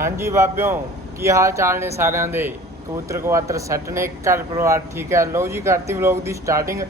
ਹਾਂਜੀ ਬਾਬਿਓ, ਕੀ ਹਾਲ ਚਾਲ ਨੇ ਸਾਰਿਆਂ ਦੇ? ਕਬੂਤਰ ਕਵਾਤਰ ਸੈੱਟ ਨੇ, ਘਰ ਪਰਿਵਾਰ ਠੀਕ ਹੈ? ਲਓ ਜੀ, ਕਰਤੀ ਵਲੌਗ ਦੀ ਸਟਾਰਟਿੰਗ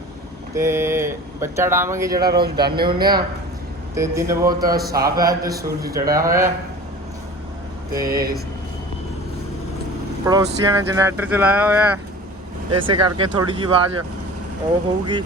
ਤੇ ਬੱਚਾ ਡਾਵਾਂਗੇ ਜਿਹੜਾ ਰੋਜ਼ ਡਾਨੇ ਹੁੰਦੇ ਆ। ਤੇ ਦਿਨ ਬਹੁਤ ਸਾਫ਼ ਹੈ ਤੇ ਸੂਰਜ ਚੜਿਆ ਹੋਇਆ ਹੈ। ਤੇ ਪੜੋਸੀਆਂ ਨੇ ਜਨਰੇਟਰ ਚਲਾਇਆ ਹੋਇਆ ਹੈ। ਕਰਕੇ ਥੋੜੀ ਜੀ ਆਵਾਜ਼ ਉਹ ਹੋਊਗੀ।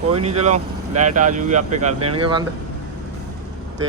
ਕੋਈ ਨਹੀਂ, ਚਲੋ ਲਾਈਟ ਆ ਜੂਗੀ, ਆਪੇ ਕਰ ਦੇਣਗੇ ਬੰਦ। ਤੇ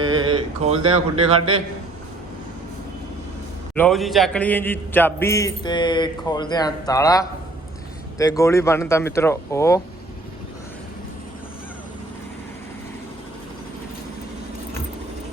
ਖੋਲਦੇ ਆ ਖੁੱਡੇ ਖਾਡੇ ਲਓ ਜੀ, ਚੱਕ ਲਈਏ ਜੀ ਚਾਬੀ ਤੇ ਖੋਲਦੇ ਆ ਤਾਲਾ ਤੇ ਗੋਲੀ ਬਣਦਾ ਮਿੱਤਰੋ ਉਹ।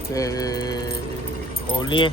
ਤੇ ਖੋਲੀਏ।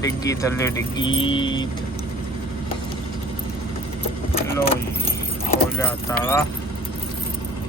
ਡਿੱਗੀ ਥੱਲੇ, ਡਿੱਗੀ। ਲਓ ਜੀ ਖੋਲਿਆ ਤਾਲਾ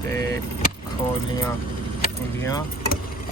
ਤੇ ਖੋਲੀਆਂ ਕੁੰਡੀਆਂ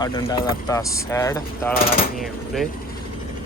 ਆ ਡੰਡਾ ਕਰਤਾ ਸਾਈਡ ਤਾਲਾ ਰੱਖੀਏ ਉਰੇ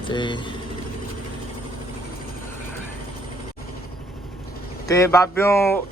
ਤੇ ਤੇ ਬਾਬਿਓ,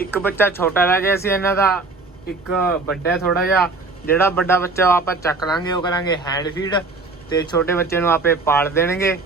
ਇੱਕ ਬੱਚਾ ਛੋਟਾ ਰਹਿ ਗਿਆ ਸੀ ਇਹਨਾਂ ਦਾ, ਇੱਕ ਵੱਡਾ ਥੋੜਾ ਜਿਹਾ, ਜਿਹੜਾ ਵੱਡਾ ਬੱਚਾ ਉਹ ਆਪਾਂ ਚੱਕ ਲਾਂਗੇ, ਉਹ ਕਰਾਂਗੇ ਹੈਂਡ ਫੀਡ ਤੇ ਛੋਟੇ ਬੱਚੇ ਨੂੰ ਆਪੇ ਪਾਲ ਦੇਣਗੇ।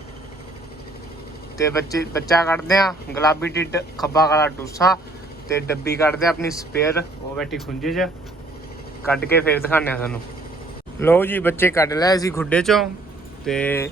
ਤੇ ਬੱਚੇ, ਬੱਚਾ ਕੱਢਦੇ ਆ ਗੁਲਾਬੀ ਟਿੱਡ ਖੱਬਾ ਕਾਲਾ ਟੂਸਾ ਤੇ ਡੱਬੀ ਕੱਢਦੇ ਆ ਆਪਣੀ ਸਪੇਅਰ, ਉਹ ਬੈਠੀ ਖੁੰਝੇ 'ਚ। ਕੱਢ ਕੇ ਫੇਰ ਦਿਖਾਉਂਦੇ ਆ ਤੁਹਾਨੂੰ। ਲਓ ਜੀ, ਬੱਚੇ ਕੱਢ ਲਏ ਸੀ ਖੁੱਡੇ 'ਚੋਂ ਤੇ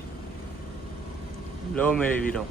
ਲੋ ਮੇਰੇ ਵੀਰੋ।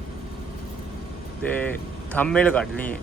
ਤੇ ਥੰਬਨੇਲ ਕੱਢ ਲਈਏ।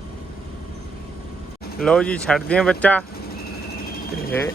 ਲੋ ਜੀ, ਛੱਡਦੇ ਆ ਬੱਚਾ। ਤੇ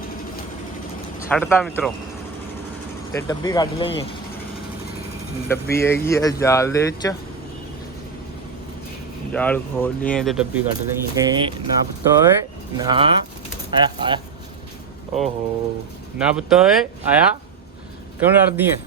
ਛੱਡਤਾ ਮਿੱਤਰੋ। ਤੇ ਡੱਬੀ ਕੱਢ ਲਈਏ। ਡੱਬੀ ਹੈਗੀ ਹੈ ਜਾਲ ਦੇ ਵਿੱਚ। ਜਾਲ ਖੋਲ ਲਈਏ ਤੇ ਡੱਬੀ ਕੱਢ ਲਈਏ। ਨਾ ਬਤੋਏ ਨਾ। ਆਇਆ ਆਇਆ। ਓਹੋ। ਨਾ ਬਤੋਏ ਆਇਆ। ਕਿਉਂ ਡਰਦੀ ਹੈ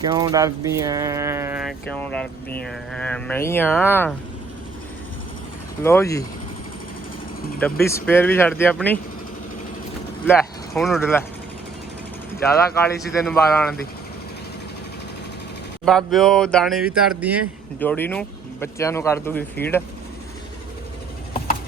ਕਿਉਂ ਡਰਦੀ ਐ ਕਿਉਂ ਡਰਦੀ ਐ ਮੈਂ ਆ। ਲੋ ਜੀ ਡੱਬੀ ਸਪੇਅਰ ਵੀ ਛੱਡਦੀ ਆਪਣੀ। ਲੈ ਹੁਣ ਉੱਡ ਲੈ। ਜ਼ਿਆਦਾ ਕਾਲੀ ਸੀ ਤੈਨੂੰ ਬਾਹਰ ਆਉਣ ਦੀ। ਬਾਬਿਓ ਦਾਣੇ ਵੀ ਧਰਦੀ ਐ ਜੋੜੀ ਨੂੰ। ਬੱਚਿਆਂ ਨੂੰ ਕਰ ਦੂਗੀ ਫੀਡ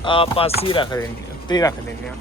ਆ ਪਾਸੇ ਹੀ ਰੱਖ ਦਿੰਦੀ ਆ,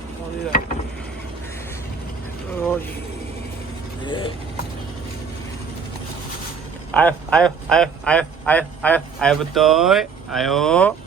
ਉੱਤੇ ਹੀ ਰੱਖ ਦਿੰਦੇ ਆ ਲਓ ਜੀ ਆਇਓ ਆਇਓ ਆਇਓ ਆਇਓ ਆਇਓ ਬਤੋਏ ਆਇਓ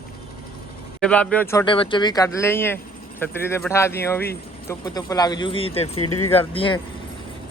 ਤੇ ਬਾਬਿਓ ਛੋਟੇ ਬੱਚੇ ਵੀ ਕੱਢ ਲਈਏ ਛਤਰੀ ਤੇ ਬਿਠਾ ਦੀਆਂ ਉਹ ਵੀ। ਧੁੱਪ ਧੁੱਪ ਲੱਗ ਜੂਗੀ ਤੇ ਫੀਡ ਵੀ ਕਰਦੀ ਹੈ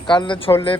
ਕੱਲ ਛੋਲੇ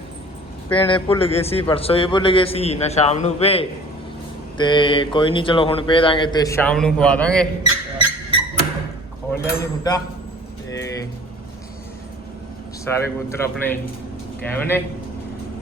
ਪੇਣੇ ਭੁੱਲ ਗਏ ਸੀ, ਪਰਸੋਂ ਹੀ ਭੁੱਲ ਗਏ ਸੀ, ਨਾ ਸ਼ਾਮ ਨੂੰ ਪੇ ਤੇ ਕੋਈ ਨਹੀਂ ਚਲੋ ਹੁਣ ਪੇ ਦਾਂਗੇ ਤੇ ਸ਼ਾਮ ਨੂੰ ਖਵਾ ਦਾਂਗੇ। ਖੋਲ ਲਿਆ ਜੀ ਬੁੱਢਾ ਤੇ ਸਾਰੇ ਕਬੂਤਰ ਆਪਣੇ ਕੈਮ ਨੇ?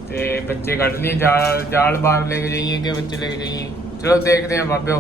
ਤੇ ਬੱਚੇ ਕੱਢ ਲਈਏ ਜਾਲ ਜਾਲ ਬਾਹਰ ਲੈ ਕੇ ਜਾਈਏ ਕਿ ਬੱਚੇ ਲੈ ਕੇ ਜਾਈਏ? ਚਲੋ ਦੇਖਦੇ ਆਂ ਬਾਬਿਓ,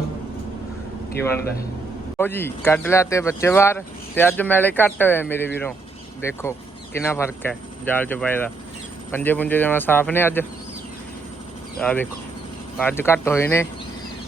ਕੀ ਬਣਦਾ ਹੈ। ਲਓ ਜੀ, ਕੱਢ ਲਿਆ ਤੇ ਬੱਚੇ ਬਾਹਰ, ਤੇ ਅੱਜ ਮੈਲੇ ਘੱਟ ਹੋਏ ਮੇਰੇ ਵੀਰੋਂ। ਦੇਖੋ, ਕਿੰਨਾ ਫ਼ਰਕ ਹੈ ਜਾਲ ਚ ਪਾਏ ਦਾ। ਪੰਜੇ ਪੁੰਜੇ ਜਮਾ ਸਾਫ਼ ਨੇ ਅੱਜ। ਆ ਦੇਖੋ, ਅੱਜ ਘੱਟ ਹੋਏ ਨੇ।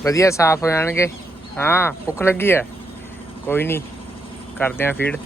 ਵਧੀਆ ਸਾਫ਼ ਹੋ ਜਾਣਗੇ। ਹਾਂ, ਭੁੱਖ ਲੱਗੀ ਹੈ। ਕੋਈ ਨਹੀਂ, ਕਰਦੇ ਆਂ ਫੀਡ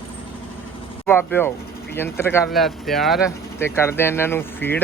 ਬਾਬਿਓ, ਯੰਤਰ ਕਰ ਲਿਆ ਤਿਆਰ ਤੇ ਕਰਦੇ ਆਂ ਇਹਨਾਂ ਨੂੰ ਫੀਡ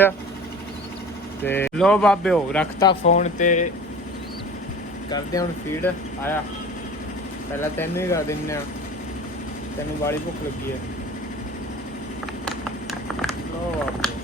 ਤੇ ਲੋ ਬਾਬਿਓ, ਰੱਖਤਾ ਫੋਨ ਤੇ। ਕਰਦੇ ਹੁਣ ਫੀਡ ਆਇਆ। ਪਹਿਲਾਂ ਤੈਨੂੰ ਹੀ ਕਰ ਦਿੰਨੇ ਆ ਤੈਨੂੰ ਬਾਲੀ ਭੁੱਖ ਲੱਗੀ ਹੈ। ਲੋ ਬਾਬਿਓ।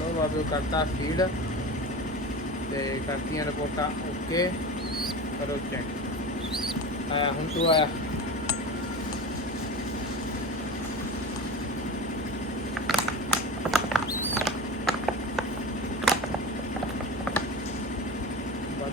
ਲੋ ਬਾਬਿਓ, ਕਰਤਾ ਫੀਡ ਤੇ ਕਰਤੀਆਂ ਰਿਪੋਰਟਾਂ ਓਕੇ ਕਰੋ ਚੈੱਕ ਆਇਆ, ਹੁਣ ਤੂੰ ਆਇਆ।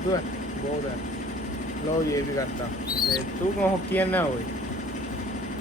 ਵਾਧੂ ਹੈ ਬਹੁਤ ਹੈ ਲਓ ਜੀ, ਇਹ ਵੀ ਕਰਤਾ। ਤੇ ਤੂੰ ਕਿਉਂ ਹੱਕੀ ਨਾ ਹੋਏ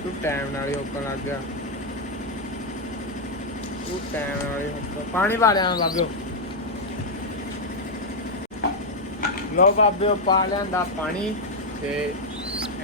ਤੂੰ ਟਾਈਮ ਨਾਲ ਹੀ ਹੁੱਕਣ ਲੱਗ ਗਿਆ। ਤੂੰ ਟਾਈਮ ਨਾਲ ਹੀ ਹੁੱਕ ਪਾਣੀ ਪਾ ਲਿਆ ਬਾਬਿਓ। ਲਓ ਬਾਬਿਓ ਪਾ ਲਿਆਂਦਾ ਪਾਣੀ ਤੇ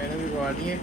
ਇਹਨੂੰ ਵੀ ਪਾ ਦਈਏ।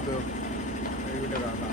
ਲਓ ਇਹ ਵੀ ਟਕਾਤਾ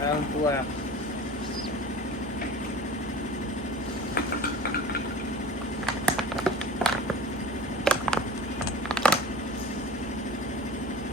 ਆਇਆ ਹੁਣ ਤੂੰ ਆਇਆ।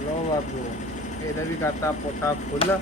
ਲੋ ਬਾਬੂ ਇਹਦਾ ਵੀ ਕਰਤਾ ਪੋਟਾ ਫੁੱਲ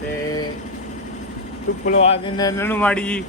ਤੇ ਧੁੱਪ ਲਵਾ ਦਿੰਦੇ ਇਹਨਾਂ ਨੂੰ ਮਾੜੀ ਜੀ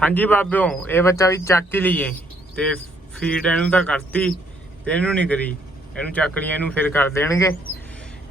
ਹਾਂਜੀ ਬਾਬਿਓ, ਇਹ ਬੱਚਾ ਵੀ ਚੱਕ ਹੀ ਲਈਏ ਤੇ ਫੀਡ ਇਹਨੂੰ ਤਾਂ ਕਰਤੀ ਤੇ ਇਹਨੂੰ ਨਹੀਂ ਕਰੀ। ਇਹਨੂੰ ਚੱਕ ਲਈ, ਇਹਨੂੰ ਫਿਰ ਕਰ ਦੇਣਗੇ।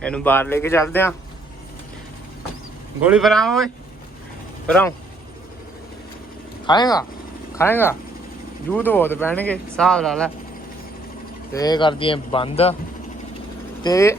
ਇਹਨੂੰ ਬਾਹਰ ਲੈ ਕੇ ਚੱਲਦੇ ਆ। ਗੋਲੀ ਫਰਾਂ ਓਏ। ਫਰਾਂ ਖਾਏਗਾ? ਖਾਏਗਾ? ਜੂਤ ਬਹੁਤ ਪੈਣਗੇ, ਹਿਸਾਬ ਲਾ ਲੈ। ਤੇ ਇਹ ਕਰਦੀ ਬੰਦ। ਤੇ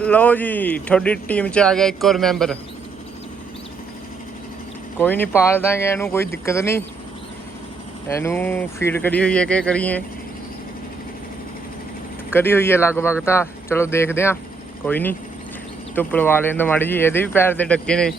ਲਓ ਜੀ, ਤੁਹਾਡੀ ਟੀਮ ਚ ਆ ਗਿਆ ਇੱਕ ਹੋਰ ਮੈਂਬਰ। ਕੋਈ ਨਹੀਂ ਪਾਲ ਦਾਂਗੇ ਇਹਨੂੰ, ਕੋਈ ਦਿੱਕਤ ਨਹੀਂ ਇਹਨੂੰ ਫੀਡ ਕਰੀ ਹੋਈ ਹੈ ਕਿ ਕਰੀਏ? ਕਰੀ ਹੋਈ ਹੈ ਲਗਭਗ ਤਾਂ। ਚਲੋ ਦੇਖਦੇ ਆ ਕੋਈ ਨਹੀਂ। ਧੁੱਪ ਲਵਾ ਲੈਂਦਾ ਮਾੜੀ ਜੀ ਇਹਦੇ ਵੀ ਪੈਰ ਦੇ ਡੱਕੇ ਨੇ।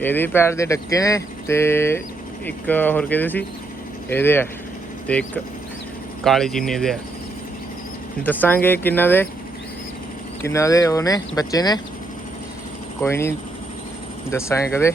ਇਹਦੇ ਵੀ ਪੈਰ ਦੇ ਡੱਕੇ ਨੇ ਤੇ ਇੱਕ ਹੋਰ ਕਿਹਦੇ ਸੀ? ਇਹਦੇ ਆ ਤੇ ਇੱਕ ਕਾਲੇ ਚੀਨੇ ਦੇ ਆ। ਦੱਸਾਂਗੇ ਕਿੰਨਾ ਦੇ ਕਿੰਨਾ ਦੇ ਉਹ ਨੇ, ਬੱਚੇ ਨੇ। ਕੋਈ ਨਹੀਂ। ਦੱਸਾਂਗੇ ਕਦੇ।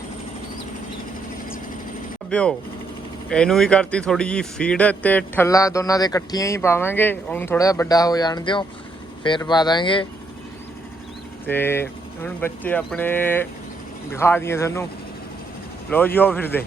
ਬਿਓ ਇਹਨੂੰ ਵੀ ਕਰਤੀ ਥੋੜੀ ਜੀ ਫੀਡ ਤੇ ਠੱਲਾ ਦੋਨਾਂ ਦੇ ਇਕੱਠੀਆਂ ਹੀ ਪਾਵਾਂਗੇ। ਉਹਨੂੰ ਥੋੜਾ ਜਿਹਾ ਵੱਡਾ ਹੋ ਜਾਣ ਦਿਓ, ਫਿਰ ਪਾ ਦਾਂਗੇ। ਤੇ ਹੁਣ ਬੱਚੇ ਆਪਣੇ ਦਿਖਾ ਦਈਏ ਸਾਨੂੰ ਲੋ ਜੀ, ਉਹ ਫਿਰਦੇ।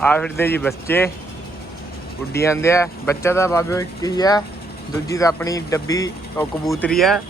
ਆ ਫਿਰਦੇ ਜੀ ਬੱਚੇ। ਉੱਡੀ ਜਾਂਦੇ ਆ, ਬੱਚਾ ਤਾਂ ਬਾਬੇ ਇੱਕ ਹੀ ਆ, ਦੂਜੀ ਤਾਂ ਆਪਣੀ ਡੱਬੀ, ਉਹ ਕਬੂਤਰੀ ਆ।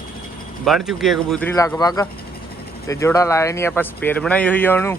ਬਣ ਚੁੱਕੀ ਹੈ ਕਬੂਤਰੀ ਲਗਭਗ। ਤੇ ਜੋੜਾ ਲਾਇਆ ਨਹੀਂ ਆਪਾਂ ਸਪੇਅਰ ਬਣਾਈ ਹੋਈ ਆ ਉਹਨੂੰ।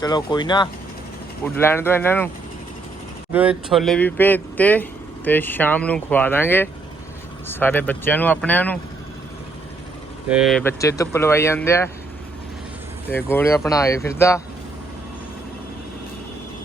ਚਲੋ ਕੋਈ ਨਾ। ਉੱਡ ਲੈਣ ਦੋ ਇਹਨਾਂ ਨੂੰ। ਵੀ ਛੋਲੇ ਵੀ ਭੇਜਤੇ ਤੇ ਸ਼ਾਮ ਨੂੰ ਖਵਾ ਦਾਂਗੇ ਸਾਰੇ ਬੱਚਿਆਂ ਨੂੰ, ਆਪਣਿਆਂ ਨੂੰ। ਤੇ ਬੱਚੇ ਧੁੱਪ ਲਵਾਈ ਜਾਂਦੇ ਆ ਤੇ ਗੋਲੇ ਆਪਣਾ ਆਏ ਫਿਰਦਾ।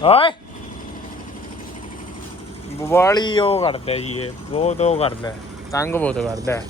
ਓਏ! ਬਵਾਲੀ ਉਹ ਕਰਦਾ ਜੀ ਇਹ, ਬਹੁਤ ਉਹ ਕਰਦਾ, ਤੰਗ ਬਹੁਤ ਕਰਦਾ।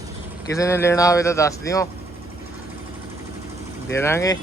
ਕਿਸੇ ਨੇ ਲੈਣਾ ਹੋਵੇ ਤਾਂ ਦੱਸ ਦਿਓ। ਦੇ ਦਾਂਗੇ,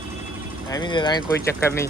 ਐਵੇਂ ਦੇ ਦਾਂਗੇ, ਕੋਈ ਚੱਕਰ ਨਹੀਂ।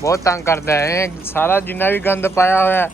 ਬਹੁਤ ਤੰਗ ਕਰਦਾ ਹੈ। ਇਹ ਸਾਰਾ ਜਿੰਨਾ ਵੀ ਗੰਦ ਪਾਇਆ ਹੋਇਆ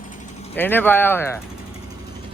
ਇਹਨੇ ਪਾਇਆ ਹੋਇਆ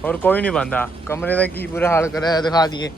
ਹੋਰ ਕੋਈ ਨਹੀਂ ਬੰਦਾ। ਕਮਰੇ ਦਾ ਕੀ ਬੁਰਾ ਹਾਲ ਕਰਿਆ ਦਿਖਾ ਦਈਏ।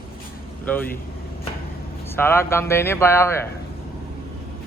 ਲਓ ਜੀ। ਸਾਰਾ ਗੰਦ ਇਹਨੇ ਪਾਇਆ ਹੋਇਆ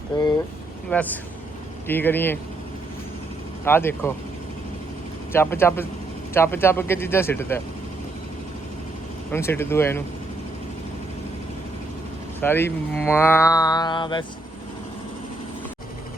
ਤੇ ਬਸ, ਕੀ ਕਰੀਏ? ਆਹ ਦੇਖੋ। ਚੱਪ ਚੱਪ ਚੱਪ ਚੱਪ ਕੇ ਚੀਜ਼ਾਂ ਸਿੱਟਦਾ ਹੁਣ ਸਿੱਟ ਦੂ ਇਹਨੂੰ। ਸਾਰੀ ਮਾਂ, ਬਸ।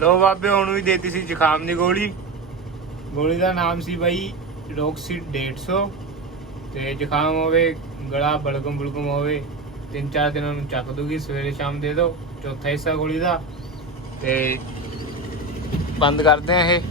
ਲੋ ਬਾਬੇ, ਹੁਣ ਵੀ ਦੇਤੀ ਸੀ ਜ਼ੁਕਾਮ ਦੀ ਗੋਲੀ। ਗੋਲੀ ਦਾ ਨਾਮ ਸੀ ਬਾਈ ਰੋਕਸਿਡ 150 ਤੇ ਜ਼ੁਕਾਮ ਹੋਵੇ, ਗਲਾ ਬਲਗਮ ਬਲਗਮ ਹੋਵੇ, ਤਿੰਨ ਚਾਰ ਦਿਨਾਂ ਨੂੰ ਚੱਕ ਦੂਗੀ, ਸਵੇਰੇ ਸ਼ਾਮ ਦੇ ਦਿਓ ਚੌਥਾ ਹਿੱਸਾ ਗੋਲੀ ਦਾ। ਤੇ ਬੰਦ ਕਰਦੇ ਆ ਇਹ।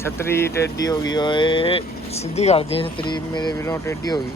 ਛਤਰੀ ਟੇਡੀ ਹੋ ਗਈ, ਓਏ। ਸਿੱਧੀ ਕਰਦੀ ਆ ਛਤਰੀ, ਮੇਰੇ ਵੀਰੋਂ ਟੇਡੀ ਹੋ ਗਈ।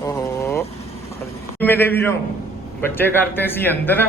ਓਹੋ ਮੇਰੇ ਵੀਰੋਂ। ਬੱਚੇ ਕਰਤੇ ਸੀ ਅੰਦਰ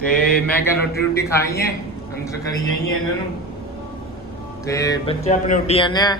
ਤੇ ਮੈਂ ਕਿਹਾ ਰੋਟੀ ਰੋਟੀ ਖਾਈਏ ਅੰਦਰ ਕਰੀ ਜਾਈਏ ਇਹਨਾਂ ਨੂੰ। ਤੇ ਬੱਚੇ ਆਪਣੇ ਉੱਡੀ ਜਾਂਦੇ ਆ।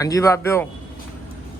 ਹਾਂਜੀ ਬਾਬਿਓ,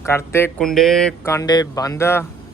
ਕਰਤੇ ਕੁੰਡੇ, ਕਾਂਡੇ ਬੰਦ,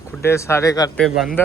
ਖੁੱਡੇ ਸਾਰੇ ਕਰਤੇ ਬੰਦ,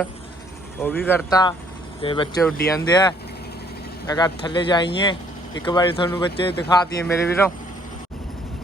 ਉਹ ਵੀ ਕਰਤਾ ਤੇ ਬੱਚੇ ਉੱਡੀ ਜਾਂਦੇ ਆ। ਮੈਂ ਕਿਹਾ ਥੱਲੇ ਜਾਈਏ, ਇੱਕ ਵਾਰੀ ਤੁਹਾਨੂੰ ਬੱਚੇ ਦਿਖਾ ਦਈਏ ਮੇਰੇ ਵੀਰੋਂ।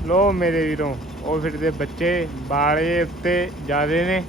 ਲੋ ਮੇਰੇ ਵੀਰੋਂ, ਉਹ ਫਿਰਦੇ ਬੱਚੇ ਬਾਲੇ ਉੱਤੇ ਜਾ ਰਹੇ ਨੇ।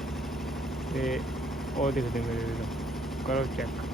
ਤੇ ਉਹ ਦਿਖਦੇ ਮੇਰੇ ਵੀਰੋਂ। ਕਰੋ ਚੈੱਕ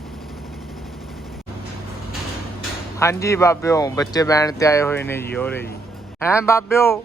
ਹਾਂਜੀ ਬਾਬਿਓ, ਬੱਚੇ ਬੈਣ ਤੇ ਆਏ ਹੋਏ ਨੇ ਜੀ ਹੋਰੇ ਜੀ। ਹੈਂ ਬਾਬਿਓ,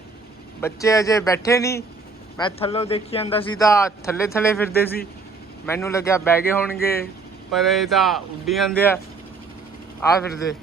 ਬੱਚੇ ਅਜੇ ਬੈਠੇ ਨਹੀਂ ਮੈਂ ਥੱਲੋਂ ਦੇਖੀ ਜਾਂਦਾ ਸੀ ਤਾਂ ਥੱਲੇ ਥੱਲੇ ਫਿਰਦੇ ਸੀ। ਮੈਨੂੰ ਲੱਗਿਆ ਬਹਿ ਗਏ ਹੋਣਗੇ, ਪਰ ਇਹ ਤਾਂ ਉੱਡੀ ਜਾਂਦੇ ਆ। ਆ ਫਿਰਦੇ।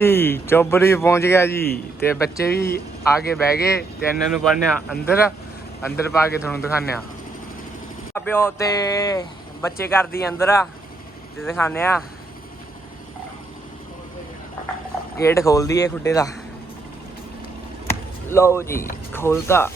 ਜੀ, ਚੋਬਰ ਵੀ ਪਹੁੰਚ ਗਿਆ ਜੀ ਤੇ ਬੱਚੇ ਵੀ ਆ ਕੇ ਬਹਿ ਗਏ ਤੇ ਇਹਨਾਂ ਨੂੰ ਪੜਨਿਆ ਅੰਦਰ ਅੰਦਰ ਪਾ ਕੇ ਤੁਹਾਨੂੰ ਦਿਖਾਉਂਦੇ ਆ ਪਿਓ ਤੇ ਬੱਚੇ ਕਰਦੀ ਅੰਦਰ ਆ ਤੇ ਦਿਖਾਣੇ ਆ ਗੇਟ ਖੋਲਦੀ ਦਈਏ ਖੁੱਡੇ ਦਾ। ਲਓ ਜੀ ਖੋਲਤਾ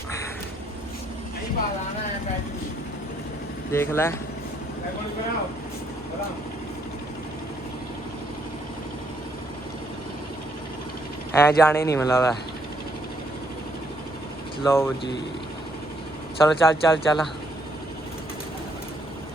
ਦੇਖ ਲੈ। ਐ ਜਾਣੇ ਨਹੀਂ ਮਿਲਦਾ ਲਓ ਜੀ। ਚਲੋ, ਚੱਲ ਚੱਲ ਚੱਲ।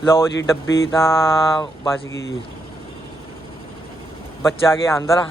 ਲਓ ਜੀ, ਡੱਬੀ ਤਾਂ ਬਚ ਗਈ ਜੀ। ਬੱਚਾ ਗਿਆ ਅੰਦਰ।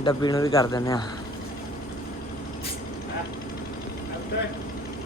ਡੱਬੀ ਨੂੰ ਵੀ ਕਰ ਦਿੰਦੇ ਆ।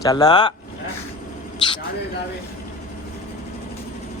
ਚੱਲ। ਜਾਦੇ ਜਾਦੇ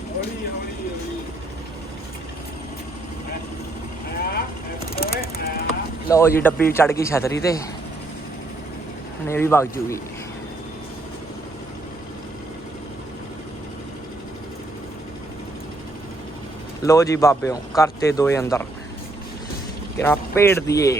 ਹੌਲੀ ਹੌਲੀ ਹੌਲੀ ਆਇਆ। ਓਏ ਲਓ ਜੀ, ਡੱਬੀ ਚੜ ਗਈ ਛਤਰੀ ਤੇ। ਹੁਣ ਇਹ ਵੀ ਵਗ ਜੂਗੀ। ਲੋ ਜੀ ਬਾਬਿਓ ਕਰਤੇ ਦੋਏ ਅੰਦਰ। ਕਿਰਾ ਭੇੜ ਦੀਏ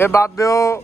ਇਹ ਬਾਬਿਓ,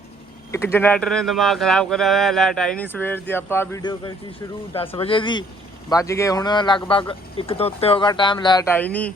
ਇੱਕ ਜਨਰੇਟਰ ਨੇ ਦਿਮਾਗ ਖਰਾਬ ਕਰਿਆ ਹੋਇਆ, ਲਾਈਟ ਆਈ ਨਹੀਂ ਸਵੇਰ ਦੀ। ਆਪਾਂ ਵੀਡੀਓ ਕਰੀ ਸ਼ੁਰੂ 10 ਵਜੇ ਦੀ। ਵੱਜ ਗਏ ਹੁਣ ਲਗਭਗ 1 ਤੋਂ ਉੱਤੇ ਹੋਗਾ ਟਾਈਮ ਲਾਈਟ ਆਈ ਨਹੀਂ।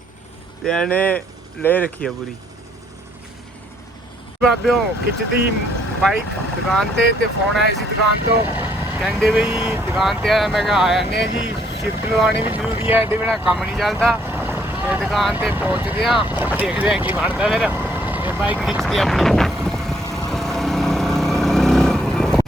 ਤੇ ਇਹਨੇ ਲੈ ਰੱਖੀ ਆ ਪੂਰੀ। ਬਾਬਿਓ ਖਿੱਚਦੀ ਬਾਈਕ ਦੁਕਾਨ ਤੇ ਤੇ ਫੋਨ ਆਇਆ ਸੀ ਦੁਕਾਨ ਤੋਂ। ਕਹਿੰਦੇ ਵੀ ਦੁਕਾਨ ਤੇ ਆਇਆ, ਮੈਂ ਕਿਹਾ ਆ ਜਾਂਦੇ ਆ ਜੀ। ਸ਼ਿਫਟ ਲਵਾਉਣੀ ਵੀ ਜ਼ਰੂਰੀ ਹੈ ਇਹਦੇ ਬਿਨਾ ਕੰਮ ਨਹੀਂ ਚੱਲਦਾ। ਤੇ ਦੁਕਾਨ ਤੇ ਪਹੁੰਚਦੇ ਆ ਦੇਖਦੇ ਆ ਕੀ ਬਣਦਾ ਫਿਰ। ਤੇ ਬਾਈਕ ਖਿੱਚਦੀ ਆਪਣੀ।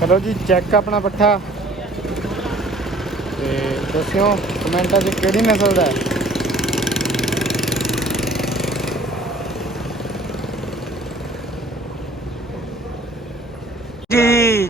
ਚਲੋ ਜੀ ਚੈੱਕ ਆਪਣਾ ਪੱਠਾ। ਤੇ ਦੱਸਿਓ, ਕਮੈਂਟਾਂ 'ਚ ਕਿਹੜੀ ਨਸਲ ਦਾ ਹੈ ਜੀ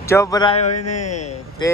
ਚੋਬਰ ਆਏ ਹੋਏ ਨੇ ਤੇ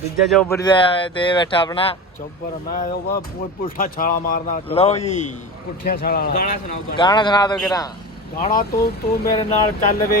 ਦੂਜਾ ਚੋਬਰ ਵੀ ਆਇਆ ਹੋਇਆ ਤੇ ਬੈਠਾ ਆਪਣਾ। ਚੌਪਰ ਮੈਂ ਉਹ ਪੁੱਠਾ ਛਾਲਾ ਮਾਰਦਾ ਲਓ ਜੀ। ਪੁੱਠੀਆਂ ਛਾਲਾ ਵਾਲਾ। ਗਾਣਾ ਸੁਣਾਓ ਗਾਣਾ ਸੁਣਾ ਦਿਓ ਕਿਰਾਂ ਗਾਣਾ ਤੂੰ ਤੂੰ ਮੇਰੇ ਨਾਲ ਚੱਲ ਵੇ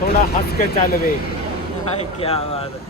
ਥੋੜਾ ਹੱਸ ਕੇ ਚੱਲ ਵੇ। ਹਾਏ ਕੀ ਬਾਤ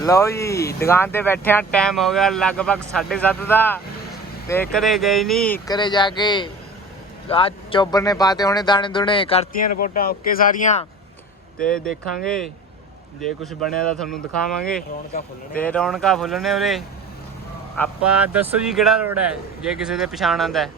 ਲਓ ਜੀ ਦੁਕਾਨ ਤੇ ਬੈਠੇ ਆ ਟਾਈਮ ਹੋ ਗਿਆ ਲਗਭਗ 7:30 ਦਾ ਤੇ ਘਰੇ ਗਏ ਨਹੀਂ ਘਰੇ ਜਾ ਕੇ ਆ ਚੋਬਰ ਨੇ ਪਾਤੇ ਹੋਣੇ ਦਾਣੇ ਦੁਣੇ ਕਰਤੀਆਂ ਰਿਪੋਰਟਾਂ ਓਕੇ ਸਾਰੀਆਂ। ਤੇ ਦੇਖਾਂਗੇ। ਜੇ ਕੁਝ ਬਣਿਆ ਤਾਂ ਤੁਹਾਨੂੰ ਦਿਖਾਵਾਂਗੇ। ਰੌਣਕਾਂ ਫੁੱਲਣ ਤੇ ਰੌਣਕਾਂ ਫੁੱਲਣੇ ਉਰੇ। ਆਪਾਂ ਦੱਸੋ ਜੀ ਕਿਹੜਾ ਰੋਡ ਹੈ ਜੇ ਕਿਸੇ ਦੇ ਪਛਾਣ ਆਂਦਾ ਹੈ?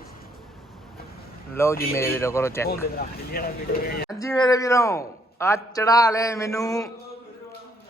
ਲਓ ਜੀ ਮੇਰੇ ਵੀਰੋ ਕਰੋ ਚੈੱਕ ਹਾਂਜੀ ਮੇਰੇ ਵੀਰੋ ਆ ਚੜਾ ਲਿਆ ਮੈਨੂੰ।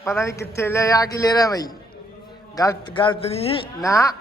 ਪਤਾ ਨਹੀਂ ਕਿੱਥੇ ਲਿਆ ਆ ਕੀ ਲੈ ਰਿਹਾ ਬਈ? ਗਲਤ ਗਲਤ ਨਹੀਂ ਨਾ।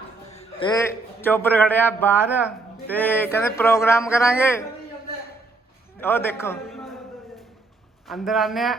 ਤੇ ਚੋਬਰ ਖੜਿਆ ਬਾਹਰ। ਤੇ ਕਹਿੰਦੇ ਪ੍ਰੋਗਰਾਮ ਕਰਾਂਗੇ। ਉਹ ਦੇਖੋ। ਅੰਦਰ ਆਨੇ ਆ।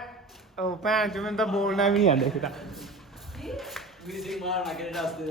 ਉਹ ਭੈਣ ਚ ਮੈਨੂੰ ਤਾਂ ਬੋਲਣਾ ਵੀ ਨਹੀਂ ਆਉਂਦਾ ਕਿਤਾ।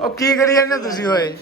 ਉਹ ਕੀ ਕਰੀ ਜਾਂਦੇ ਤੁਸੀਂ ਓਏ?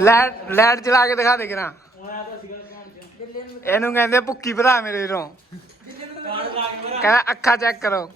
ਲਾਈਟ ਲਾਈਟ ਚਲਾ ਕੇ ਦਿਖਾ ਦੇ ਕਿਰਾ। ਇਹਨੂੰ ਕਹਿੰਦੇ ਭੁੱਕੀ ਭਰਾ ਮੇਰੇ ਵੀਰੋਂ। ਕਹਿੰਦਾ ਅੱਖਾਂ ਚੈੱਕ ਕਰੋ।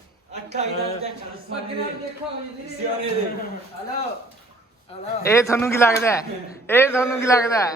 ਇਹ ਤੁਹਾਨੂੰ ਕੀ ਲੱਗਦਾ ਹੈ? ਇਹ ਤੁਹਾਨੂੰ ਕੀ ਲੱਗਦਾ ਹੈ?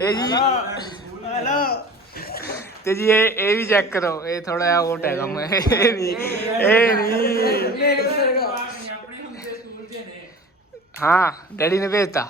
ਇਹ ਜੀ ਤੇ ਜੀ ਇਹ ਇਹ ਵੀ ਚੈੱਕ ਕਰੋ। ਇਹ ਥੋੜਾ ਜਿਹਾ ਓਟ ਹੈ। ਕੰਮ ਇਹ ਨਹੀਂ ਇਹ ਨਹੀਂ ਹਾਂ ਡੈਡੀ ਨੇ ਭੇਜਤਾ।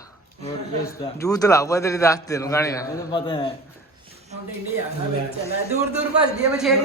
ਜੂਤ ਲਾਊਗਾ ਤੇਰੇ ਦਾਸਤੇ ਨੂੰ ਗਾਣੇ ਨਾਲ ਪਤਾ ਹੈ। ਦੂਰ ਦੂਰ ਭੱਜਦੀ ਆ ਮੈਂ ਛੇਕ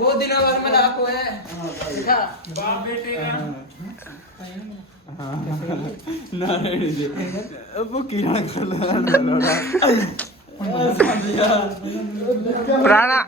ਬਹੁਤ ਦਿਨਾਂ ਬਾਅਦ ਮਲਾਪ ਹੋਇਆ। ਹੈ। ਦਿਖਾ ਨਾਰਾਇਣ ਜੀ ਉਹ ਕੀ ਨਾਲ ਕਰ ਲੈਣਾ ਪੁਰਾਣਾ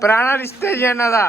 ਪੁਰਾਣਾ ਰਿਸ਼ਤਾ ਜੀ ਇਹਨਾਂ ਦਾ।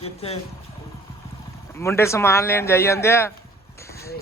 ਕਿੱਥੇ? ਮੁੰਡੇ ਸਮਾਨ ਲੈਣ ਜਾਈ ਜਾਂਦੇ ਆ।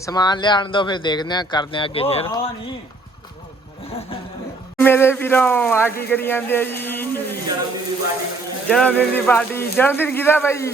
ਸਮਾਨ ਲਿਆਣ ਦੋ ਫਿਰ ਦੇਖਦੇ ਆ ਕਰਦੇ ਆ ਅੱਗੇ ਫਿਰ। ਹਾਂ ਨਹੀਂ। ਮੇਰੇ ਵੀਰੋ ਆ ਕੀ ਕਰੀ ਜਾਂਦੇ ਆ ਜੀ? ਜਨਮ ਦਿਨ ਦੀ ਪਾਰਟੀ ਜਨਮ ਦਿਨ ਕਿਹਦਾ ਬਾਈ?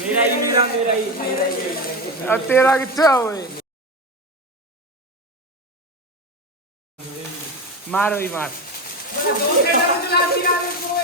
ਮੇਰਾ ਹੀ ਮੇਰਾ ਮੇਰਾ ਹੀ ਮੇਰਾ ਹੀ। ਆ ਤੇਰਾ ਕਿੱਥੇ ਓਏ? ਮਾਰੋ ਹੀ ਮਾਰ।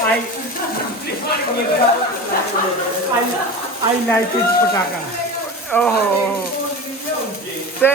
ਆਈ ਆਈ ਲਾਈਕ ਇਟ ਪਟਾਕਾ। ਓਹੋ। ਤੇ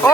ਉਹ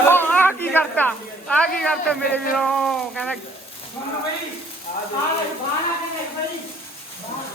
ਉਹ ਆ ਕੀ ਕਰਤਾ? ਆ ਕੀ ਕਰਤਾ ਮੇਰੇ ਵੀਰੋ? ਕਹਿੰਦਾ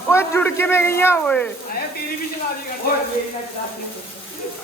ਓਏ ਜੁੜ ਕਿਵੇਂ ਗਈਆਂ ਓਏ? ਆਇਆ ਤੇਰੀ ਵੀ ਚਲਾ ਦੀ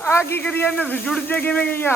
ਆ ਕੀ ਕਰੀ ਜਾਂਦੇ ਜੁੜ ਜੇ ਕਿਵੇਂ ਗਈਆਂ?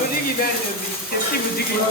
Bu gibi ben de. Tepsi bu.